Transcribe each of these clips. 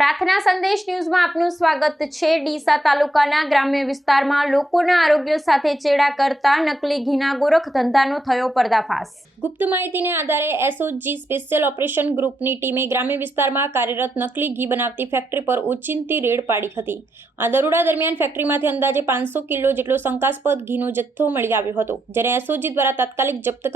પ્રાર્થના સંદેશ ન્યૂઝમાં આપનું સ્વાગત છે. ડીસા તાલુકાના ગ્રામ્ય વિસ્તારમાં લોકોના આરોગ્ય સાથે ચેડા કરતા નકલી ઘીના ગોરખ ધંધાનો થયો પર્દાફાશ. ગુપ્ત માહિતીને આધારે એસઓજી સ્પેશિયલ ઓપરેશન ગ્રુપની ટીમે ગ્રામ્ય વિસ્તારમાં કાર્યરત નકલી ઘી બનાવતી ફેક્ટરી પર ઓચિંતી રેડ પાડી હતી. આ દરોડા દરમિયાન ફેક્ટરીમાંથી અંદાજે પાંચસો કિલો જેટલો શંકાસ્પદ ઘીનો જથ્થો મળી આવ્યો હતો જ્યારે એસઓજી દ્વારા તાત્કાલિક જપ્ત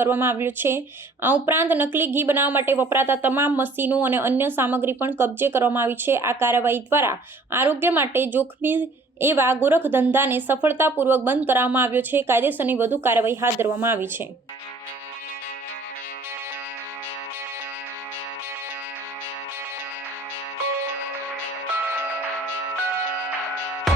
કરવામાં આવ્યો છે. આ ઉપરાંત નકલી ઘી બનાવવા માટે વપરાતા તમામ મશીનો અને અન્ય સામગ્રી પણ કબજે કરવામાં આવી છે. આ કાર્યવાહી દ્વારા આરોગ્ય માટે જોખમી એવા ગોરખ ધંધાને સફળતાપૂર્વક બંધ કરવામાં આવ્યો છે. કાયદેસરની વધુ કાર્યવાહી હાથ ધરવામાં આવી છે.